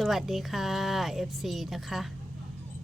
สวัสดีค่ะ FC นะคะ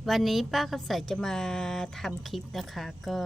วันนี้ป้าคำใสจะมาทำคลิปนะคะ ก็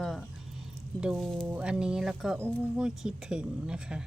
ดูอันนี้แล้วก็โอ้ยคิดถึงนะคะ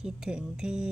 คิดถึงที่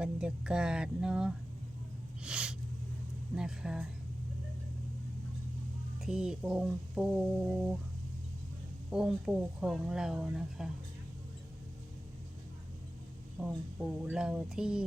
บรรยากาศเนาะนะคะ ที่องค์ปูองค์ปูของเรานะคะ องค์ปู่เราที่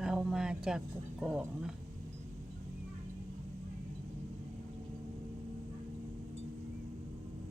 เอามาจากกุกกอกนะ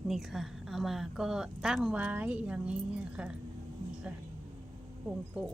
นี่ค่ะ เอามาก็ตั้งไว้อย่างนี้นะคะนี่ค่ะองค์ปู่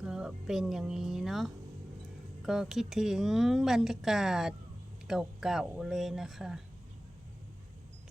ก็เป็นอย่างนี้เนาะก็คิดถึงบรรยากาศเก่าๆเลยนะคะ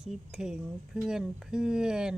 คิดถึงเพื่อนเพื่อน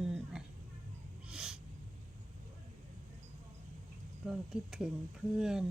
ก็คิดถึงเพื่อน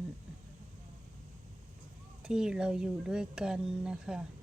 ที่เราอยู่ด้วยกันนะคะ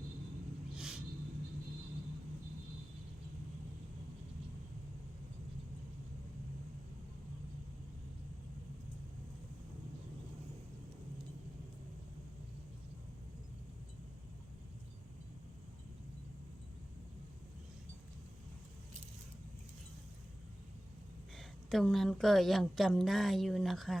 ตรงนั้นก็ยังจำได้อยู่นะคะ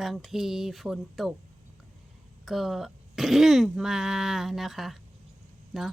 บางทีฝนตก ก็มานะคะเนาะ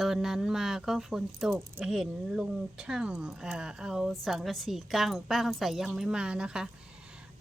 ตอนนั้นมาก็ฝนตกเห็นลุงช่างอ่าเอาสังกะสีกั้ง ป้าคำใสยังไม่มานะคะ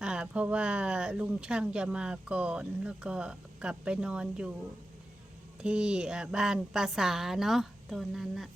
อ่าเพราะว่าลุงช่างจะมาก่อน แล้วก็กลับไปนอนอยู่ที่บ้านปาสาเนาะตอนนั้นนะ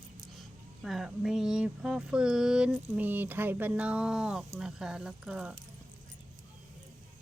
มีพ่อฟื้น มีไทยบ้านนอกนะคะ แล้วก็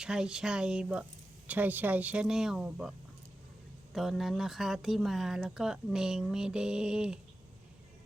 ชัยชัยบอกชัยชัยชาแนลบอกตอนนั้นนะคะที่มาแล้วก็เนงไม่ได้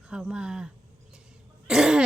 เข้ามา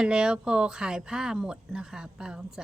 แล้วพอขายผ้าหมดนะคะป้าคำใส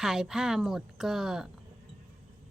ขายผ้าหมดก็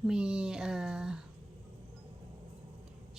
มีเอ่อ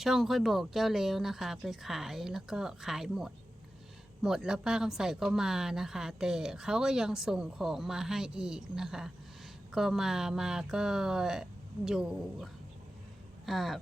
ช่องค่อยบอกเจ้าแล้วนะคะ ไปขายแล้วก็ขายหมด หมดแล้วป้าคำใสก็มานะคะ แต่เขาก็ยังส่งของมาให้อีกนะคะ ก็มามาก็อยู่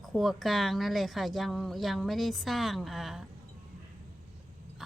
ครัวกลางนั่นเลยค่ะ ยังยังไม่ได้สร้าง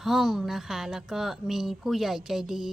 ห้องนะคะ แล้วก็มีผู้ใหญ่ใจดี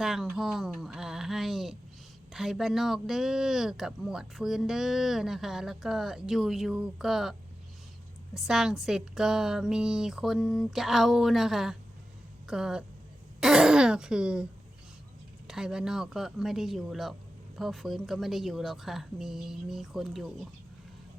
สร้างห้องอให้ ไทยบ้านนอกเด้อกับหมวดฟื้นเด้อนะคะ แล้วก็ยูยูก็สร้างเสร็จก็มีคนจะเอานะคะ ก็คือ ไทยบ้านนอกก็ไม่ได้อยู่หรอกพ่อฟื้นก็ไม่ได้อยู่หรอกค่ะ มีมีคนอยู่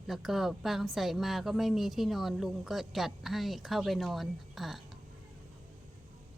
แล้วก็ป้าคำใส่มาก็ไม่มีที่นอนลุงก็จัดให้เข้าไปนอนอะ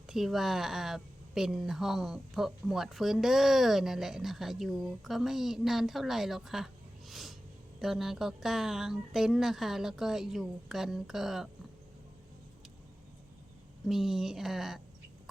ที่ว่าอ่า เป็นห้องเพาะหมวดเฟื้นเดอร์นั่นแหละนะคะ อยู่ก็ไม่นานเท่าไหร่หรอกค่ะ ตอนนั้นก็กางเต็นท์นะคะ แล้วก็อยู่กันก็ มีเอ่อ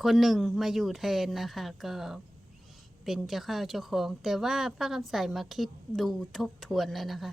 คนหนึ่งมาอยู่แทนนะคะ ก็เป็นเจ้าข้าวเจ้าของ แต่ว่าป้าคำใสมาคิดดูทบทวนแล้วนะคะ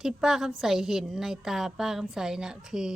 ที่ป้าคำใสเห็นในตาป้าคำใสนะ่ะคือ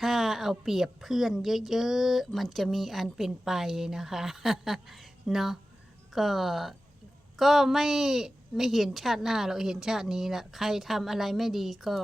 ถ้าเอาเปรียบเพื่อนเยอะๆ มันจะมีอันเป็นไปนะคะ เนาะก็ก็ไม่ไม่เห็นชาติหน้าเราเห็นชาตินี้ละใครทำอะไรไม่ดีก็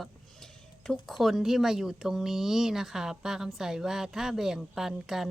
ทุกคนที่มาอยู่ตรงนี้นะคะ ป้าคำใสว่าถ้าแบ่งปันกัน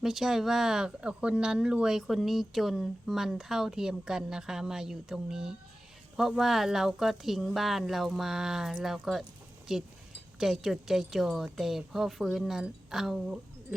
ไม่ใช่ว่าคนนั้นรวยคนนี้จนมันเท่าเทียมกันนะคะ มาอยู่ตรงนี้ เพราะว่าเราก็ทิ้งบ้านเรามา เราก็จิต ใจจดใจจ่อแต่พ่อฟื้นนั้นเอา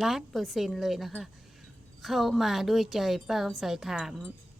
ล้านเปอร์เซ็นต์เลยนะคะ เข้ามาด้วยใจป้าคำสายถาม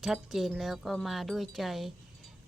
ชัดเจนแล้วก็มาด้วยใจ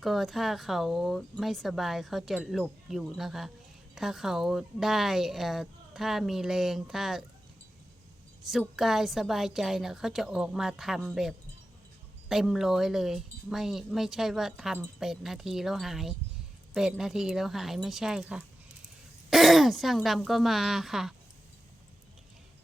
ก็ถ้าเขาไม่สบายเขาจะหลบอยู่นะคะ ถ้าเขาได้ถ้ามีแรงถ้าสุขกายสบายใจนะเขาจะออกมาทำแบบเต็มร้อยเลย ไม่ไม่ใช่ว่าทำแปดนาทีแล้วหายแปดนาทีแล้วหายไม่ใช่ค่ะ ช่างดำก็มาค่ะ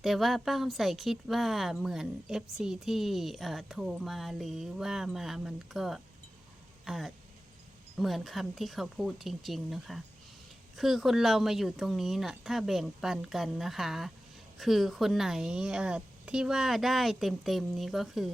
แต่ว่าป้าคำใสคิดว่าเหมือน FC ที่โทรมาหรือว่ามามันก็เหมือนคำที่เขาพูดจริง ๆ นะคะ คือคนเรามาอยู่ตรงนี้น่ะ ถ้าแบ่งปันกันนะคะ คือคนไหนที่ว่าได้เต็มๆนี้ก็คือ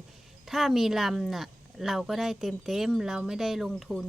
ถ้ามีลำน่ะเราก็ได้เต็มๆเราไม่ได้ลงทุน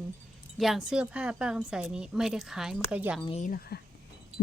อย่างเสื้อผ้าป้าคำใสนี้ไม่ได้ขายมันก็อย่างนี้นะคะ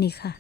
นี่ค่ะ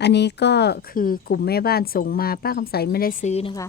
อันนี้ก็คือกลุ่มแม่บ้านส่งมาป้าคำใสไม่ได้ซื้อนะคะ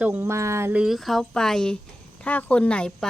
ส่งมาหรือเขาไป ถ้าคนไหนไป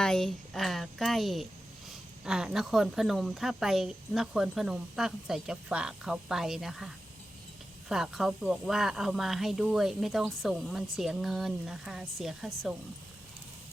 ใกล้นครพนมถ้าไปนครพนมป้าคำใสจะฝากเขาไปนะคะ ฝากเขาบอกว่าเอามาให้ด้วย ไม่ต้องส่งมันเสียเงินนะคะ เสียค่าส่ง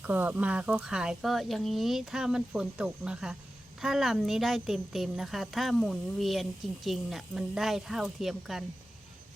ก็มาก็ขายก็อย่างนี้ถ้ามันฝนตกนะคะ ถ้าลำนี้ได้เต็มๆนะคะ ถ้าหมุนเวียนจริงๆน่ะมันได้เท่าเทียมกัน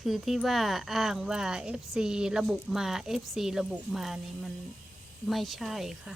คือที่ว่าอ้างว่า FC ระบุมา FC ระบุมาเนี่ยมันไม่ใช่ค่ะ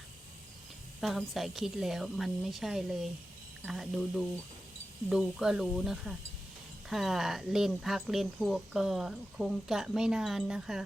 ป้าคำสายคิดแล้วมันไม่ใช่เลยอ่าดูดูดูก็รู้นะคะ ถ้าเล่นพักเล่นพวกก็คงจะไม่นานนะคะ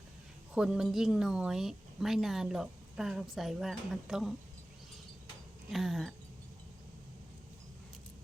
คนมันยิ่งน้อย ไม่นานหรอกป้าคำสายว่ามันต้องอ่า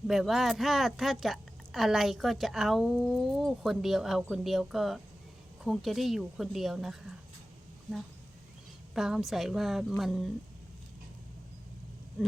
แบบว่าถ้าถ้าจะอะไรก็จะเอาคนเดียวเอาคนเดียวก็คงจะได้อยู่คนเดียวนะคะนะป้าคำใสว่ามัน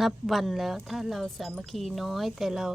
นับวันแล้ว ถ้าเราสามัคคีน้อย แต่เรา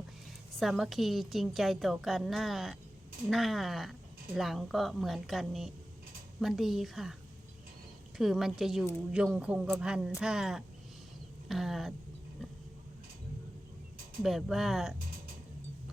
สามัคคีจริงใจต่อกันหน้าหน้าหลังก็เหมือนกันนี่ มันดีค่ะ คือมันจะอยู่ยงคงกระพันถ้าอ่า แบบว่า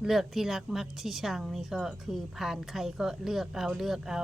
เลือกที่รักมักที่ชังนี่ก็คือผ่านใครก็เลือกเอาเลือกเอา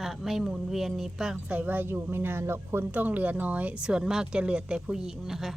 อะไม่หมุนเวียนนี้ป้างใส่ว่าอยู่ไม่นานหรอกคนต้องเหลือน้อย ส่วนมากจะเหลือแต่ผู้หญิงนะคะ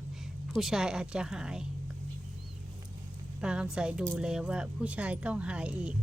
ผู้ชายอาจจะหายป้าคำใส่ดูแล้วว่า ผู้ชายต้องหายอีก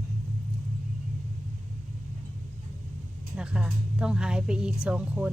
นะคะ ต้องหายไปอีกสองคน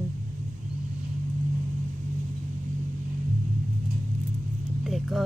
แต่ก็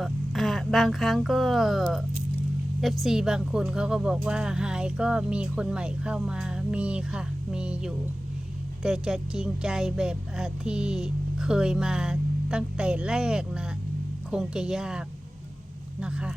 บางครั้งก็ FC บางคนเขาก็บอกว่าหายก็มีคนใหม่เข้ามามีค่ะ มีอยู่ แต่จะจริงใจแบบที่เคยมาตั้งแต่แรกนะ คงจะยากนะคะ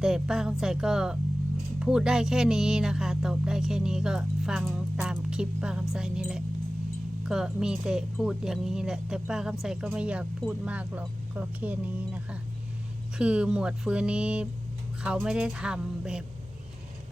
แต่ป้าคำใสก็พูดได้แค่นี้นะคะ ตอบได้แค่นี้ก็ฟังตามคลิปป้าคำใสนี่แหละ ก็มีแต่พูดอย่างนี้แหละ แต่ป้าคำใสก็ไม่อยากพูดมากหรอกก็แค่นี้นะคะ คือหมวดฟื้นนี้เขาไม่ได้ทำแบบ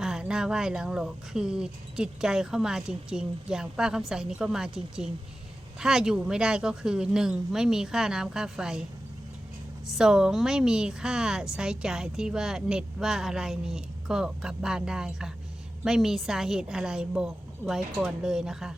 อ่าหน้าไหว้หลังหรอกคือจิตใจเข้ามาจริง ๆ อย่างป้าคำใสนี่ก็มาจริง ๆ ถ้าอยู่ไม่ได้ก็คือหนึ่งไม่มีค่าน้ำค่าไฟสองไม่มีค่าใช้จ่ายที่ว่าเน็ตว่าอะไรนี่ก็กลับบ้านได้ค่ะ ไม่มีสาเหตุอะไรบอกไว้ก่อนเลยนะคะ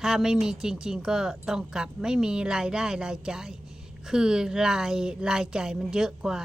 ถ้าไม่มีจริง ๆ ก็ต้องกลับไม่มีรายได้รายจ่าย คือรายรายจ่ายมันเยอะกว่า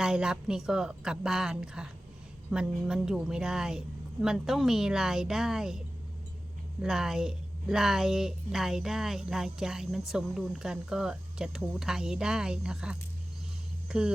รายรับนี่ก็กลับบ้านค่ะ มันมันอยู่ไม่ได้ มันต้องมีรายได้รายรายรายได้รายจ่ายมันสมดุลกันก็จะถูไถได้นะคะ คือ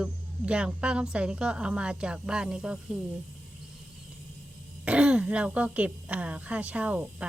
อย่างป้าคำใสนี่ก็เอามาจากบ้านนี่ก็คือ เราก็เก็บค่าเช่าไป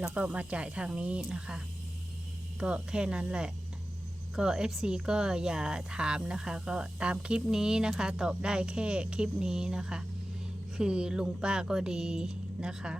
แล้วก็มาจ่ายทางนี้นะคะ ก็แค่นั้นแหละ ก็ FC ก็อย่าถามนะคะ ก็ตามคลิปนี้นะคะ ตอบได้แค่คลิปนี้นะคะ คือลุงป้าก็ดีนะคะ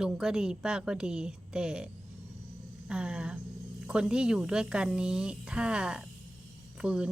ลุงก็ดีป้าก็ดี แต่คนที่อยู่ด้วยกันนี้ถ้าฝืน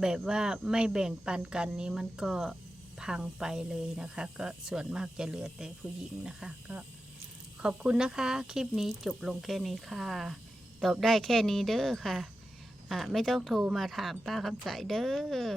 แบบว่าไม่แบ่งปันกันนี้มันก็ พังไปเลยนะคะ ก็ส่วนมากจะเหลือแต่ผู้หญิงนะคะ ก็ขอบคุณนะคะ คลิปนี้จบลงแค่นี้ค่ะ ตอบได้แค่นี้เด้อค่ะอ่าไม่ต้องโทรมาถามป้าคำสายเด้อ